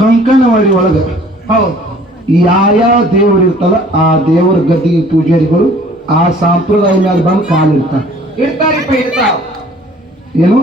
ಕಂಕಣವಾಡಿ ಒಳಗ. ಹೌದು. ಯಾವ ದೇವರು ಇರ್ತದ ಆ ದೇವರ ಗದ್ದಿಗೆ ಪೂಜಾರಿಗಳು ಆ ಸಂಪ್ರದಾಯ ಮೇಲೆ ಬಂದು ಕಾಲಿರ್ತಾರೆ ಇರ್ತಾರೆ ಇರ್ತಾವ ಏನು?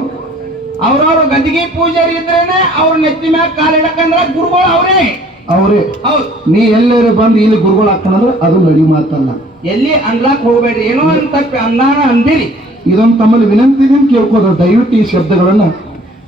ಅವ್ರವ್ರ ಗದ್ದಿಗೆ ಪೂಜಾರಿ ಇದ್ರೇನೆ ಅವ್ರ ನೆತ್ತಿ ಮ್ಯಾಗ ಕಾಲಿಡಕಂದ್ರ ಗುರುಗಳು ಅವರೇ. ಅವರೇ. ಹೌದು. ನೀ ಎಲ್ಲರೂ ಬಂದು ಇಲ್ಲಿ ಗುರುಗಳು ಹಾಕೊಂಡ್ರೆ ಅದು ನಡಿ ಮಾತಲ್ಲ. ಎಲ್ಲಿ ಅನ್ಲಾಕ್ ಹೋಗ್ಬೇಡ್ರಿ ಏನೋ ಅಂತ ತಪ್ಪಿ ಅನ್ನಾನ ಅಂದಿರಿ. ಇದೊಂದು ತಮ್ಮಲ್ಲಿ ವಿನಂತಿ ಕೇಳ್ಕೋದ್ರೆ ಕೇಳ್ಕೋದ್ರ ದಯವಿಟ್ಟು ಈ ಶಬ್ದಗಳನ್ನ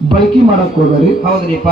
ಬಳಕೆ ಮಾಡಕ್ ಹೋಗ್ಬೇಡಿ ಹೌದ್ರಿಪ್ಪ.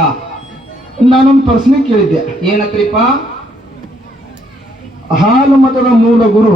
ನಾನೊಂದು ಪ್ರಶ್ನೆ ಕೇಳಿದ್ದೆ. ಏನತ್ರಿಪ್ಪ? ಹಾಲು ಮತದ ಮೂಲ ಗುರು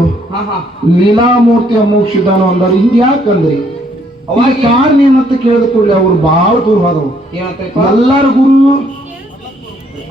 ಲೀಲಾಮೂರ್ತಿಯ ಅಮೋಕ್ಷಿದಾನ ಅಂದಾರ? ಹಿಂಗ್ ಯಾಕಂದ್ರಿ ಅವಾಗ ಕಾರಣ ಏನಂತ ಕೇಳಿದ ಕೂಡಲೇ ಅವ್ರು ಬಹಳ ದೂರ ಹೋದವು ಎಲ್ಲರ ಗುರು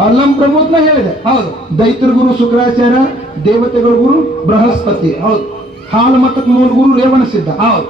ಅಲ್ಲಂ ಪ್ರಮೋದ್ನ ಹೇಳಿದೆ. ಹೌದು. ದೈತ್ಯರ ಗುರು ಶುಕ್ರಾಚಾರ್ಯ ದೇವತೆಗಳ ಗುರು ಬೃಹಸ್ಪತಿ. ಹೌದು. ಹಾಲು ಮತಕ್ ಮೂಲ ಗುರು ರೇವಣ ಸಿದ್ಧ. ಹೌದು.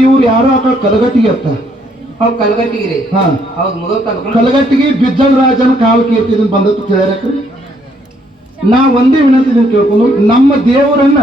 ಇವ್ರು ಯಾರೋ ಆ ಕಡೆ ಕಲಗಟ್ಟಿಗೆ ಅತ್ತ. ಹೌದು ಕಲ್ಗಟ್ಟಿಗಿರಿ. ಹಾ. ಮುದೋ ಕಲಗಟ್ಟಿಗೆ ರಾಜನ ಕಾಲ ಕೀರ್ತಿ ಬಂದದ್ದು ಕೇಳ್ಯಾಕ್ರಿ? ನಾ ಒಂದೇ ವಿನಂತಿ ಕೇಳ್ಕೊಂಡು ನಮ್ಮ ದೇವರನ್ನ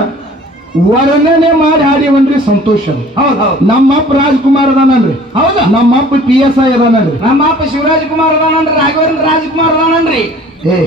ವರ್ಣನೆ ಮಾಡಿ ಹಾಡಿವನ್ರಿ ಸಂತೋಷ ಹೌದು ಹೌದು. ನಮ್ಮ ಅಪ್ಪ ರಾಜ್ಕುಮಾರ್ ಅದಾನನ್ರಿ. ಹೌದಾ? ನಮ್ಮ ಅಪ್ಪ ಪಿ ಎಸ್ ಐ ಅದಾನನ್ರಿ. ನಮ್ಮ ಅಪ್ಪ ಶಿವರಾಜ್ ಕುಮಾರ್ ಅದಾನನ್ರಿ ರಾಘವೇಂದ್ರ ರಾಜ್ಕುಮಾರ್ ಅದಾನನ್ರಿ. ಏ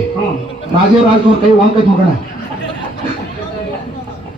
ರಾಜೀವ್ ರಾಜ್ಕುಮಾರ್ ಕೈ ವಾಂಕೈತ್ ಮಗಣ.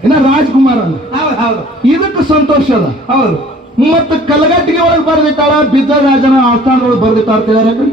ಏನ ರಾಜ್ಕುಮಾರ್ ಅಂದ್ರೆ ಹೌದು ಹೌದು. ಇದಕ್ಕೆ ಸಂತೋಷ ಅದ. ಹೌದು. ಮತ್ತ ಕಲಗಟ್ಟಿಗೆ ಒಳಗೆ ಬರ್ದಿಟ್ಟಾಳ ಬಿಜ್ಜಳ ರಾಜನ ಆಸ್ಥಾನದೊಳಗೆ ಬರ್ದಿಟ್ಟಾರ ಕೇಳ್ಯಾಕ್ರಿ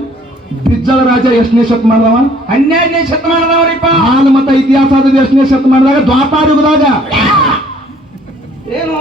ಬಿಜ್ಜಳ ರಾಜ ಎಷ್ಟನೇ ಶತಮಾನದವ? ಹನ್ನೆರಡನೇ ಶತಮಾನದವರಿಪ್ಪ. ಹಾಲು ಮತ ಇತಿಹಾಸ ಎಷ್ಟನೇ ಶತಮಾನದಾಗ? ದ್ವಾಪಾರ ಯುಗದಾಗ ಏನು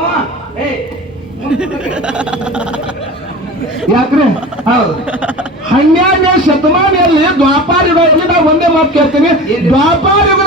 ಯಾಕ್ರೆ? ಹೌದು. ಹನ್ನೆರಡನೇ ಶತಮಾನದಲ್ಲಿ ದ್ವಾಪಾರ ಯುಗ ನಾವು ಒಂದೇ ಮಾತು ಕೇಳ್ತೀನಿ? ದ್ವಾಪಾರ ಯುಗದಾಗ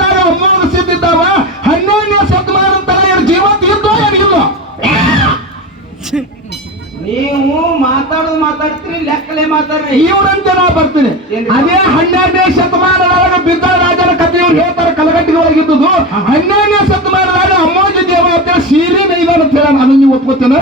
ಮಾತಾಡ್ತೀರಿ ಲೆಕ್ಕಲೆ ಮಾತಾಡ್ರಿ. ಇವ್ರಂತೆ ನಾ ಬರ್ತೀನಿ. ಅದೇ ಹನ್ನೆರಡನೇ ಶತಮಾನದೊಳಗ ಬಿದ್ದ ರಾಜನ ಕಥೆ ಇವ್ರು ಹೇಳ್ತಾರೆ ಕಲಗಟ್ಟಿಗೆ ಒಳಗಿದ್ದುದು ಹನ್ನೆರಡನೇ ಶತಮಾನದಾಗ ಅಮ್ಮೋಜಿ ದೇವ ಅಂತ ಸೀರೆ ದೈವ ಅಂತ ಹೇಳ ಅದನ್ನ ನೀವು ಒಪ್ಕೋತೇನೆ.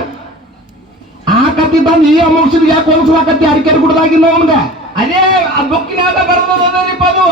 ಆ ಕತ್ತಿ ಬಂದು ಈ ಅಮೋಕ್ಷದ ಯಾಕೆ ಹೋಲಿಸ್ಲಾಕತ್ತಿ ಅರಿಕೆರೆ ಗುಡ್ದಾಗಿಲ್ಲ ಅವನ್ಗ. ಅದೇ ಆ ಬುಕ್ಕಿನಾಗ ಬರೋದರಿಪ್ಪ ಅದು?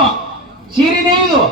ಸೀರೆ ಇದು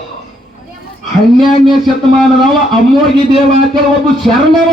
ಹನ್ನೆರಡನೇ ಶತಮಾನದವ ಅಮ್ಮೋಜಿ ದೇವ ಅಂತೇಳಿ ಒಬ್ಬ ಶರಣವ.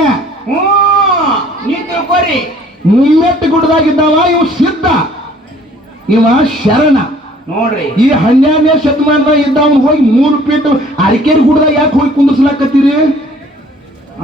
ಹ್ಞೂ ನೀ ತಿಳ್ಕೊರಿ. ಮುಮ್ಮೆಟ್ಟು ಗುಡ್ಡದಾಗಿದ್ದಾವ ಇವ ಸಿದ್ಧ ಇವ ಶರಣ. ನೋಡ್ರಿ. ಈ ಹನ್ನೆರಡನೇ ಶತಮಾನದ ಇದ್ದಾವ ಹೋಗಿ ಮೂರು ಫೀಟ್ ಅರಿಕೇರಿ ಗುಡ್ದಾಗ ಯಾಕೆ ಹೋಗಿ ಕುಂದಿಸ್ಲಾಕತ್ತೀರಿ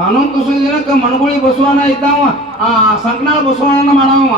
ಅನಂತ ದಿನಕ್ಕೆ ಮಣಗುಳಿ ಬಸವಣ್ಣ ಇದ್ದಾವ ಆ ಸಂಕನಾಳ ಬಸವಣ್ಣನ ಮಾಡವ.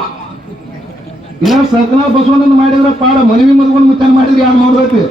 ಇನ್ನ ಸಂಕನಾಳ ಬಸವಣ್ಣನ ಮಾಡಿದ್ರ ಪಾಡ ಮನವಿ ಮದ್ಕೊಂಡು ಮುತ್ತಾನ ಮಾಡಿದ್ರೆ ಯಾರು ನೋಡ್ಬೇಕು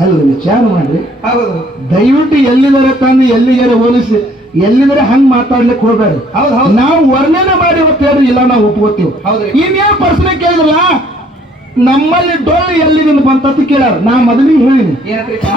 ಅಲ್ಲ ವಿಚಾರ ಮಾಡ್ರಿ. ಹೌದು. ದಯವಿಟ್ಟು ಎಲ್ಲಿದ್ದಾರೆ ತಂದು ಎಲ್ಲಿಗಾರ ಹೋಲಿಸಿ. ಎಲ್ಲಿದರೆ ಹಂಗ್ ಮಾತಾಡ್ಲಿಕ್ಕೆ ಹೋಗ್ಬೇಡ್ರಿ. ನಾವು ವರ್ಣನೆ ಮಾಡಿ ಹೋಗ್ತೇವ್ರಿ ಇಲ್ಲ ನಾವು ಒಪ್ಕೋತೀವಿ. ಇನ್ನೇನ್ ಪ್ರಶ್ನೆ ಕೇಳಿದ್ರಲ್ಲ ನಮ್ಮಲ್ಲಿ ಡೊಳ್ಳು ನಿನ್ ಬಂತ ಕೇಳಾರ. ನಾ ಮೊದಲಿಗೆ ಹೇಳಿನಿ.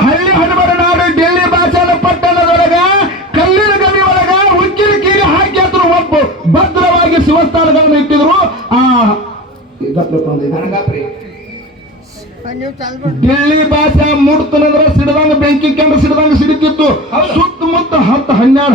ಹಳ್ಳಿ ಹಣಬರ ನಾಡು ಡೆಲ್ಲಿ ಬಾಚಾಲ ಪಟ್ಟಣದೊಳಗ ಕಲ್ಲಿನ ಗವಿ ಒಳಗ ಉಕ್ಕಿನ ಕೀರಿ ಹಾಕಿ ಅದ್ರ ಒಬ್ಬ ಭದ್ರವಾಗಿ ಶಿವಸ್ಥಾನಗಳನ್ನು ಇಟ್ಟಿದ್ರು. ಆ ಡೆಲ್ಲಿ ಭಾಷೆ ಮುಡ್ತನಂದ್ರ ಸಿಡದಂಗ ಬೆಂಕಿ ಕೆಂಡ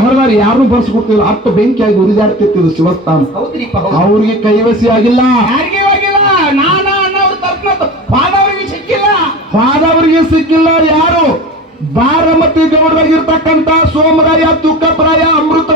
ಹರಿದಾರ ಕೊಡ್ತಿಲ್ಲ. ಬರ್ಸ್ಕೊಡ್ತಿಲ್ಲ ಹತ್ತು ಬೆಂಕಿಯಾಗಿ ಉರಿದಾಡ್ತಿತ್ತು ಶಿವಸ್ಥಾನ ಅವ್ರಿಗೆ ಕೈವಸಿ ಆಗಿಲ್ಲ. ಪಾದವರಿಗೆ ಸಿಕ್ಕಿಲ್ಲ. ಯಾರು? ಬಾರಮತಿ ಗೌಡರಾಗಿರ್ತಕ್ಕಂತ ಸೋಮರಾಯ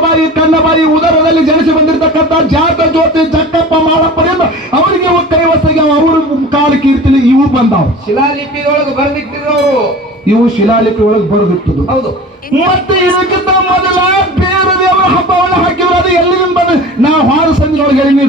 ಬಾರಿ ಕಣ್ಣ ಕನ್ನಬಾಯಿ ಉದರದಲ್ಲಿ ಜನಿಸಿ ಬಂದಿರತಕ್ಕಂತ ಜಾತ ಜ್ಯೋತಿ ಜಕ್ಕಪ್ಪ ಮಾಳಪ್ಪರಿಂದ ಅವರಿಗೆ ಕೈವಸಿಗೆ ಅವರು ಕಾಲ ಕೀರ್ತಿಲಿ ಇವು ಬಂದಾವ. ಶಿಲಾಲಿಪಿದೊಳಗೆ ಬರೆದಿಟ್ಟಿರೋರು ಇವು ಶಿಲಾಲಿಪಿ ಒಳಗೆ ಬರೆದಿಟ್ಟದು ಹೌದು. ಮತ್ತೆ ಇದಕ್ಕಿಂತ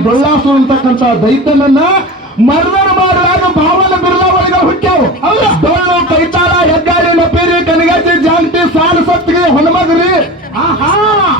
ಡೊಳ್ಳಾಸು ಅಂತಕ್ಕಂಥ ದೈತ್ಯನನ್ನ ಮರ್ದನ ಮಾಡಲಾದ ಭಾವನ ಬಿರ್ಲಾವಳಿಗ ಹುಟ್ಟ್ಯಾವು. ಡೊಳ್ಳು ಕೈತಾಳ ಹೆಗ್ಗಾರಿ ನಪೀರಿ ಕನಗಾಜಿ ಜಾಂತಿ ಸಾಲು ಸತ್ತಿಗೆ ಹೊನಮಗ್ರಿ ಆಹಾ!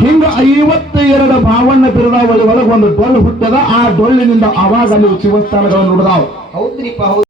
ಹಿಂಗ ಐವತ್ತ ಎರಡು ಭಾವಣ್ಣ ಬಿರುದಾವಳಿ ಒಳಗೆ ಒಂದು ಡೊಳ್ಳು ಹುಟ್ಟದ ಆ ಡೊಳ್ಳಿನಿಂದ ಅವಾಗ ನೀವು ಶಿವಸ್ಥಾನಗಳನ್ನು ನೋಡಿದಾವ್. ಹೌದ್ರಿಪ್ಪ ಹೌದು